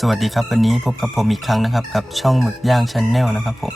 สวัสดีครับวันนี้พบกับผมอีกครั้งนะครับ กับช่องหมึกย่างชาแนลนะครับผม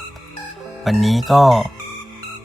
วันนี้ก็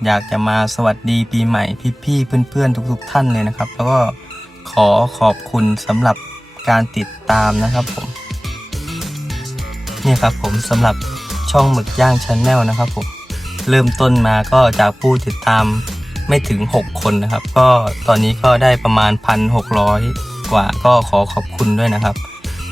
อยากจะมาสวัสดีปีใหม่พี่ๆเพื่อนๆ ทุก ๆ ท่านเลยนะครับ แล้วก็ขอขอบคุณสำหรับการติดตามนะครับผมนี่ครับผมสำหรับช่องหมึกย่างชาแนลนะครับผมเริ่มต้นมาก็จากผู้ติดตามไม่ถึง 6 คนนะครับ ก็ตอนนี้ก็ได้ประมาณ 1,600 กว่าก็ขอขอบคุณด้วยนะครับ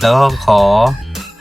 แล้วก็ขอ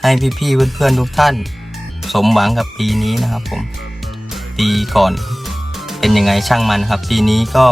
ให้พี่ๆเพื่อนๆทุกท่าน สมหวังกับปีนี้นะครับผม ปีก่อนเป็นยังไงช่างมันครับ ปีนี้ก็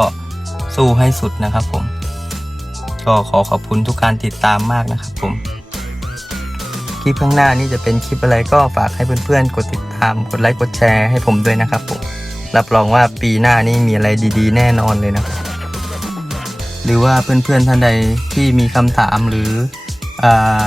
สู้ให้สุดนะครับผม ก็ขอขอบคุณทุกการติดตามมากนะครับผม คลิปข้างหน้านี่จะเป็นคลิปอะไรก็ฝากให้เพื่อนๆ กดติดตาม กดไลค์กดแชร์ให้ผมด้วยนะครับผม รับรองว่าปีหน้านี่มีอะไรดีๆ แน่นอนเลยนะครับหรือว่าเพื่อนๆท่านใดที่มีคำถามหรืออา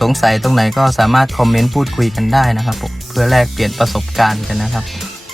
สงสัยตรงไหนก็สามารถคอมเมนต์พูดคุยกันได้นะครับผมเพื่อแลกเปลี่ยนประสบการณ์กันนะครับ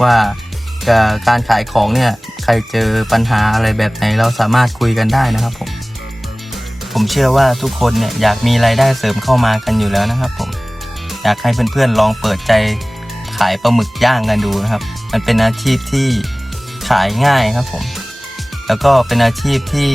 ว่าการขายของเนี่ยใครเจอปัญหาอะไรแบบไหนเราสามารถคุยกันได้นะครับผมผมเชื่อว่าทุกคนเนี่ยอยากมีรายได้เสริมเข้ามากันอยู่แล้วนะครับ ผมอยากให้เพื่อนๆลองเปิดใจขายปลาหมึกย่างกันดูนะครับ มันเป็นอาชีพที่ขายง่ายครับผม แล้วก็เป็นอาชีพที่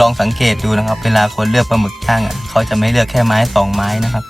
ลองสังเกตดูนะครับ เวลาคนเลือกปลาหมึกย่างอะเขาจะไม่เลือกแค่ไม้สองไม้นะครับ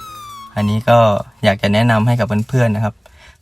อันนี้ก็อยากจะแนะนำให้กับเพื่อนๆนะครับ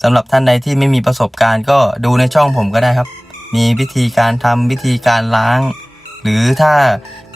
สำหรับท่านใดที่ไม่มีประสบการณ์ ก็ดูในช่องผมก็ได้ครับ มีวิธีการทำวิธีการล้าง หรือถ้า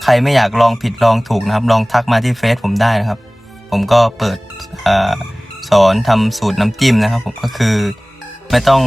ใครไม่อยากลองผิดลองถูกนะครับ ลองทักมาที่เฟซผมได้นะครับ ผมก็เปิดอสอนทำสูตรน้ำจิ้มนะครับ ผมก็คือไม่ต้อง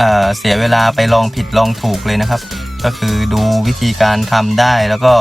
อเสียเวลาไปลองผิดลองถูกเลยนะครับ ก็คือดูวิธีการทำได้แล้วก็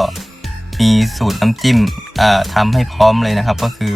มีสูตรน้ำจิ้มอ่าทำให้พร้อมเลยนะครับ ก็คือ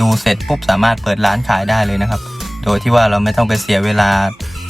ดูเสร็จปุ๊บสามารถเปิดร้านขายได้เลยนะครับ โดยที่ว่าเราไม่ต้องไปเสียเวลา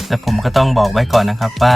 และผมก็ต้องบอกไว้ก่อนนะครับว่า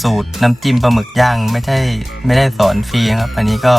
สูตรน้ำจิ้มปลาหมึกย่างไม่ได้ไม่ได้สอนฟรีนะครับ อันนี้ก็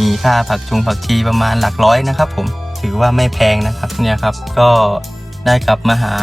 มีค่าผักชุงผักชีประมาณหลักร้อยนะครับ ผมถือว่าไม่แพงนะครับเนี่ยครับก็ได้กลับมาหา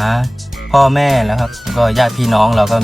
พ่อแม่แล้วครับ ก็ญาติพี่น้องเราก็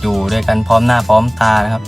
อยู่ด้วยกันพร้อมหน้าพร้อมตานะครับ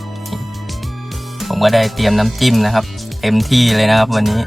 ผมก็ได้เตรียมน้ำจิ้มนะครับ เต็มที่เลยนะครับวันนี้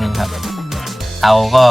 นี่ครับเตาก็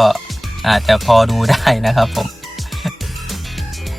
อาจจะพอดูได้นะครับ ผม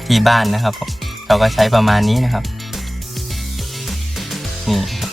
ที่บ้านนะครับผมเราก็ใช้ประมาณนี้นะครับนี่ครับ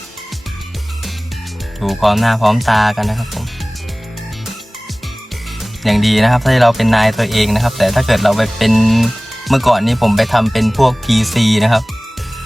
ดูพร้อมหน้าพร้อมตากันนะครับผม อย่างดีนะครับถ้าเราเป็นนายตัวเองนะครับ แต่ถ้าเกิดเราไปเป็น เมื่อก่อนนี้ผมไปทำเป็นพวก PC นะครับ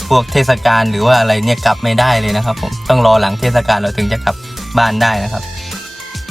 พวกเทศกาลหรือว่าอะไรเนี่ยกลับไม่ได้เลยนะครับ ผมต้องรอหลังเทศกาลเราถึงจะกลับบ้านได้นะครับ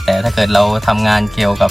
แต่ถ้าเกิดเราทำงานเกี่ยวกับ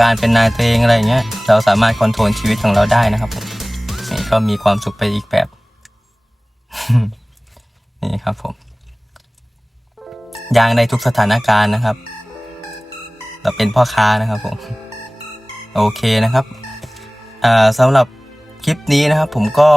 การเป็นนายตัวเองอะไรอย่างเงี้ย เราสามารถคอนโทรลชีวิตของเราได้นะครับผมนี่ก็มีความสุขไปอีกแบบ นี่ครับผมยางในทุกสถานการณ์นะครับ เราเป็นพ่อค้านะครับผม โอเคนะครับ อ่าสำหรับคลิปนี้นะครับ ผมก็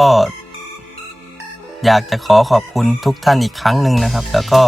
อยากจะขอขอบคุณทุกท่านอีกครั้งหนึ่งนะครับ แล้วก็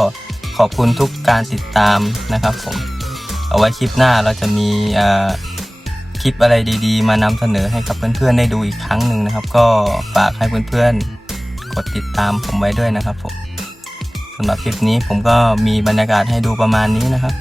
ขอบคุณทุกการติดตามนะครับ ผม เอาไว้คลิปหน้าเราจะมีอ่าคลิปอะไรดีๆ มานำเสนอให้กับเพื่อนๆได้ดูอีกครั้งหนึ่งนะครับ ก็ฝากให้เพื่อนๆกดติดตามผมไว้ด้วยนะครับผมสำหรับคลิปนี้ผมก็มีบรรยากาศให้ดูประมาณนี้นะครับ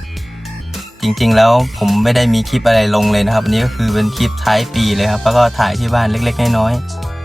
ริง ๆ แล้วผมไม่ได้มีคลิปอะไรลงเลยนะครับอันนี้ก็คือเป็นคลิปท้ายปีเลยครับแล้วก็ถ่ายที่บ้านเล็กๆน้อย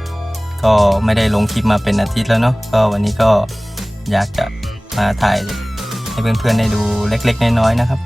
ๆก็ไม่ได้ลงคลิปมาเป็นอาทิตย์แล้วเนาะก็วันนี้ก็อยากจะมาถ่ายให้เพื่อนๆได้ดูเล็ก ๆ น้อยๆนะครับ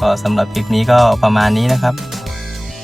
ก็สำหรับคลิปนี้ก็ประมาณนี้นะครับ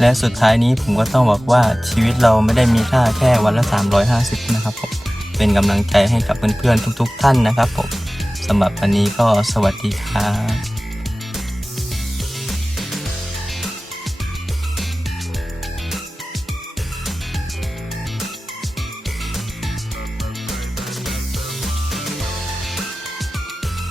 และสุดท้ายนี้ผมก็ต้องบอกว่าชีวิตเราไม่ได้มีค่าแค่วันละ 350 นะครับผมเป็นกำลังใจให้กับเพื่อนๆทุก ๆ ท่านนะครับผมสำหรับวันนี้ก็สวัสดีครับ